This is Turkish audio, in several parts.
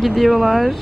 gidiyorlar.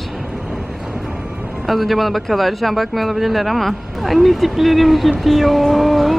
Az önce bana bakıyorlar. Şu an bakmıyor olabilirler ama. Anneciklerim gidiyor.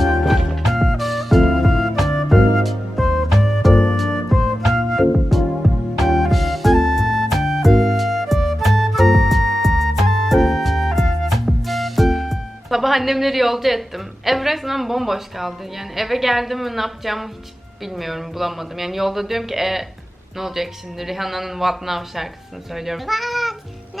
Sabah annemleri yolcu ettim. Ev resmen bomboş kaldı. Yani eve geldim mi ne yapacağımı hiç bilmiyorum, bulamadım. Yani yolda diyorum ki e ne olacak şimdi? Rihanna'nın What Now şarkısını söylüyorum. What? No,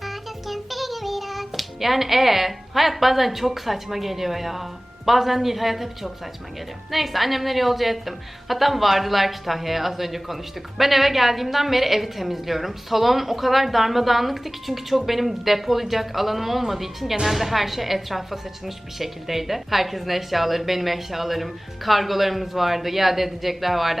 I just can't figure it out. Yani e hayat bazen çok saçma geliyor ya. Bazen değil hayat hep çok saçma geliyor. Neyse annemleri yolcu ettim. Hatta vardılar Kütahya'ya az önce konuştuk. Ben eve geldiğimden beri evi temizliyorum. Salon o kadar darmadağınıktı ki çünkü çok benim depolayacak alanım olmadığı için genelde her şey etrafa saçılmış bir şekildeydi. Herkesin eşyaları, benim eşyalarım, kargolarımız vardı, iade edecekler vardı.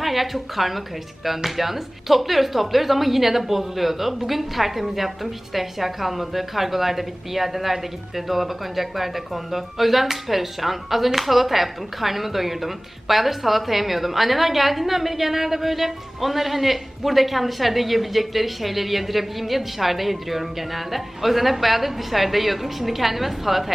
Her yer çok karma karışıktı anlayacağınız. Topluyoruz topluyoruz ama yine de bozuluyordu. Bugün tertemiz yaptım. Hiç de eşya kalmadı. Kargolar da bitti, iadeler de gitti, dolaba konacaklar da kondu. O yüzden süperiz şu an. Az önce salata yaptım, karnımı doyurdum. Bayağıdır salata yemiyordum. Anneler geldiğinden beri genelde böyle onları hani buradayken dışarıda yiyebilecekleri şeyleri yedirebileyim diye dışarıda yediriyorum genelde. O yüzden hep bayağıdır dışarıda yiyordum. Şimdi kendime salata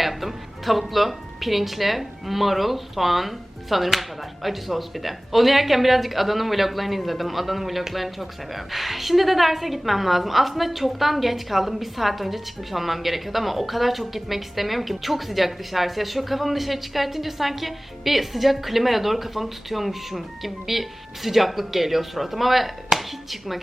yaptım. Tavuklu, pirinçli, marul, soğan, sanırım o kadar. Acı sos bir de. Onu yerken birazcık Adan'ın vloglarını izledim. Adan'ın vloglarını çok seviyorum. Şimdi de derse gitmem lazım. Aslında çoktan geç kaldım. Bir saat önce çıkmış olmam gerekiyordu ama o kadar çok gitmek istemiyorum ki. Çok sıcak dışarısı. Ya şu kafamı dışarı çıkartınca sanki bir sıcak klimaya doğru kafamı tutuyormuşum gibi bir sıcaklık geliyor suratıma ve hiç çıkmak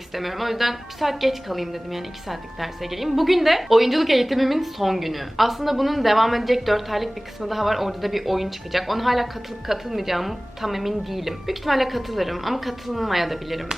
istemiyorum. O yüzden bir saat geç kalayım dedim yani 2 saatlik derse geleyim. Bugün de oyunculuk eğitimimin son günü. Aslında bunun devam edecek 4 aylık bir kısmı daha var. Orada da bir oyun çıkacak. Onu hala katılıp katılmayacağımı tam emin değilim. Büyük ihtimalle katılırım ama katılmaya.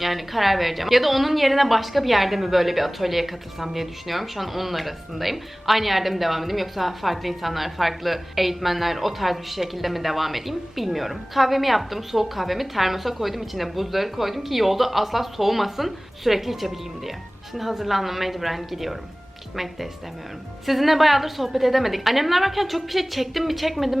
Yani karar vereceğim. Ya da onun yerine başka bir yerde mi böyle bir atölyeye katılsam diye düşünüyorum. Şu an onun arasındayım. Aynı yerde mi devam edeyim yoksa farklı insanlar, farklı eğitmenler o tarz bir şekilde mi devam edeyim bilmiyorum. Kahvemi yaptım. Soğuk kahvemi termosa koydum. içine buzları koydum ki yolda asla soğumasın. Sürekli içebileyim diye. Şimdi hazırlandım. Mecburen gidiyorum. Gitmek de istemiyorum. Sizinle bayağıdır sohbet edemedik. Annemler varken çok bir şey çektim mi çekmedim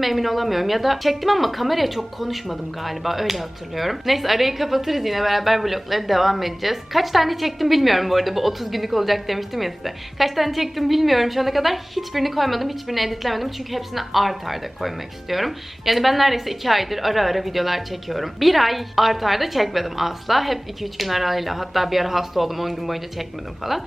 mi emin olamıyorum. Ya da çektim ama kameraya çok konuşmadım galiba. Öyle hatırlıyorum. Neyse arayı kapatırız yine beraber vlogları devam edeceğiz. Kaç tane çektim bilmiyorum bu arada. Bu 30 günlük olacak demiştim ya size. Kaç tane çektim bilmiyorum. Şu ana kadar hiçbirini koymadım. Hiçbirini editlemedim. Çünkü hepsini art arda koymak istiyorum. Yani ben neredeyse 2 aydır ara ara videolar çekiyorum. Bir ay art arda çekmedim asla. Hep 2-3 gün arayla. Hatta bir ara hasta oldum. 10 gün boyunca çekmedim falan.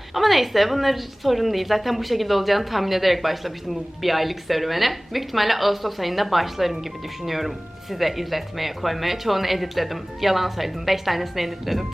Ama neyse bunlar sorun değil. Zaten bu şekilde olacağını tahmin ederek başlamıştım bu bir aylık serüvene. Büyük ihtimalle Ağustos ayında başlarım gibi düşünüyorum size izletmeye, koymaya. Çoğunu editledim. Yalan söyledim. 5 tanesini editledim.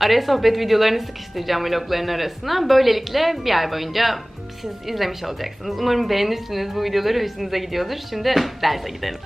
Araya sohbet videolarını sıkıştıracağım vlogların arasına. Böylelikle bir ay boyunca siz izlemiş olacaksınız. Umarım beğenirsiniz bu videoları. Hoşunuza gidiyordur. Şimdi derse gidelim.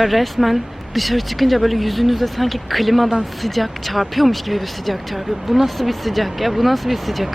Ya resmen dışarı çıkınca böyle yüzünüzde sanki klimadan sıcak çarpıyormuş gibi bir sıcak çarpıyor. Bu nasıl bir sıcak ya? Bu nasıl bir sıcak?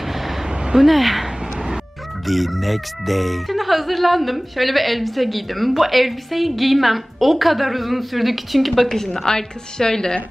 Bu ne? the next day. Şimdi hazırlandım. Şöyle bir elbise giydim. Bu elbiseyi giymem o kadar uzun sürdü ki çünkü bakın şimdi arkası şöyle.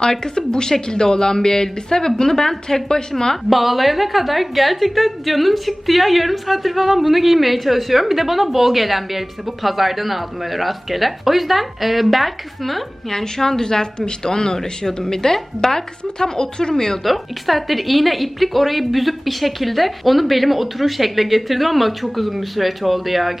Arkası bu şekilde olan bir elbise ve bunu ben tek başıma bağlayana kadar gerçekten canım çıktı ya. Yarım saattir falan bunu giymeye çalışıyorum. Bir de bana bol gelen bir elbise. Bu pazardan aldım böyle rastgele. O yüzden e, bel kısmı yani şu an düzelttim işte onunla uğraşıyordum bir de. Bel kısmı tam oturmuyordu. İki saattir iğne iplik orayı büzüp bir şekilde onu belime oturur şekle getirdim ama çok uzun bir süreç oldu ya.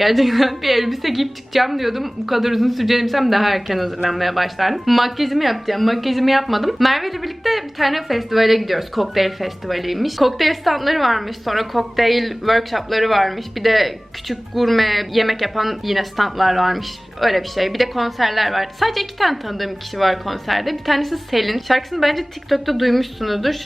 Gerçekten bir elbise giyip çıkacağım diyordum. Bu kadar uzun süreceğini bilsem daha erken hazırlanmaya başlardım. Makyajımı yapacağım. Makyajımı yapmadan yapmadım. Merve ile birlikte bir tane festivale gidiyoruz. Kokteyl festivaliymiş. Kokteyl standları varmış. Sonra kokteyl workshopları varmış. Bir de küçük gurme yemek yapan yine standlar varmış. Öyle bir şey. Bir de konserler var. Sadece iki tane tanıdığım kişi var konserde. Bir tanesi Selin. Şarkısını bence TikTok'ta duymuşsunuzdur.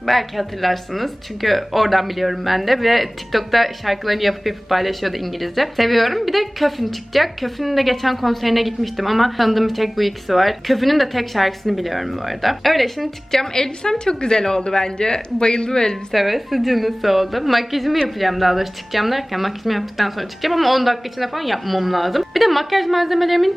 Belki hatırlarsınız. Çünkü oradan biliyorum ben de. Ve TikTok'ta şarkılarını yapıp yapıp paylaşıyordu İngilizce. Seviyorum. Bir de Köfün çıkacak. Köfünün de geçen konserine gitmiştim ama tanıdığım bir tek bu ikisi var. Köfünün de tek şarkısını biliyorum bu arada. Öyle şimdi çıkacağım. Elbisem çok güzel oldu bence. Bayıldım elbiseme. Sizce nasıl oldu? Makyajımı yapacağım daha doğrusu çıkacağım derken makyajımı yaptıktan sonra çıkacağım ama 10 dakika içinde falan yapmam lazım. Bir de makyaj malzemelerimin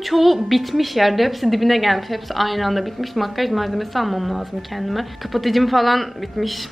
çoğu bitmiş yerde. Hepsi dibine gelmiş. Hepsi aynı anda bitmiş. Makyaj malzemesi almam lazım kendime. Kapatıcım falan bitmiş.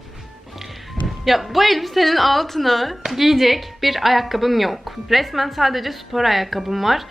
Ya bu elbisenin altına giyecek bir ayakkabım yok. Resmen sadece spor ayakkabım var.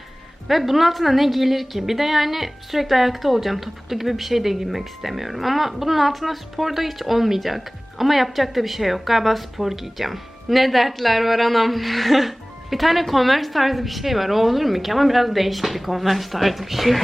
Ve bunun altına ne giyilir ki? Bir de yani sürekli ayakta olacağım. Topuklu gibi bir şey de giymek istemiyorum. Ama bunun altına spor da hiç olmayacak. Ama yapacak da bir şey yok. Galiba spor giyeceğim. Ne dertler var anam. bir tane Converse tarzı bir şey var. O olur mu ki? Ama biraz değişik bir Converse tarzı bir şey.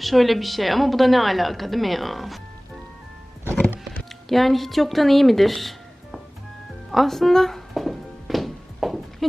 Şöyle bir şey ama bu da ne alaka değil mi ya? Yani hiç yoktan iyi midir? Aslında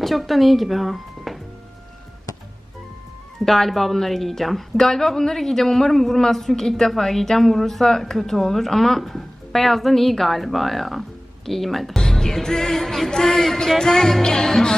hiç yoktan iyi gibi ha. Galiba bunları giyeceğim. Galiba bunları giyeceğim. Umarım vurmaz çünkü ilk defa giyeceğim. Vurursa kötü olur ama beyazdan iyi galiba ya. Giyeyim hadi. Gidip gidip gidip gel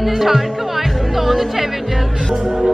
Roche'nin şarkı var şimdi onu çevireceğiz.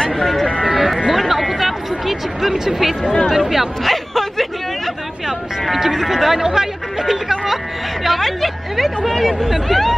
Ben de seni çok seviyorum. Bu arada ben o fotoğrafta çok iyi çıktığım için Facebook fotoğrafı yaptım. Hatırlıyorum. fotoğrafı yapmıştım. İkimizin fotoğrafı. Hani o kadar yakın değildik ama. Ya evet o kadar yakın.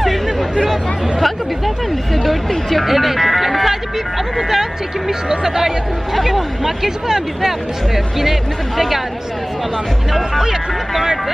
Seninle fotoğraf. Kanka biz zaten lise 4'te hiç yakın Evet. Hani sadece bir ama fotoğraf çekinmişiz o kadar yakın. Çünkü makyajı falan biz de yapmıştık. Yine mesela bize gelmiştiniz falan. Yine o, o yakınlık vardı.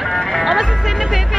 Ama siz seninle PP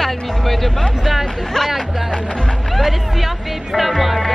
güzel miydim acaba? Güzeldi. Bayağı güzeldi. Böyle siyah bir elbisem vardı.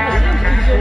Uzun.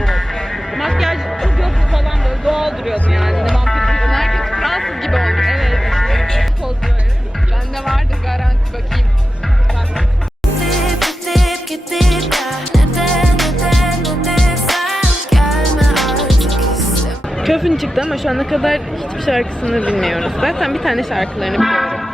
Makyaj çok yoktu falan böyle doğal duruyordu yani. Vampir gibi. Herkes Fransız gibi olmuş. Evet. Poz böyle. Bende vardı garanti bakayım. Köfün çıktı ama şu ana kadar hiçbir şarkısını bilmiyoruz. Zaten bir tane şarkılarını biliyorum.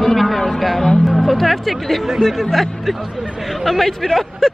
Bunu bilmiyoruz galiba. Fotoğraf çekiliyor ne güzeldi. ama hiçbir olmadı.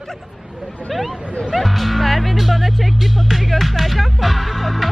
Merve'nin bana çektiği fotoyu göstereceğim. Favori foto.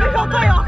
Bir foto yok.